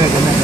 Amen. Amen.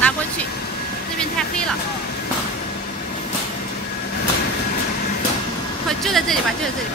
拿过去，这边太黑了。快就在这里吧，就在这里吧。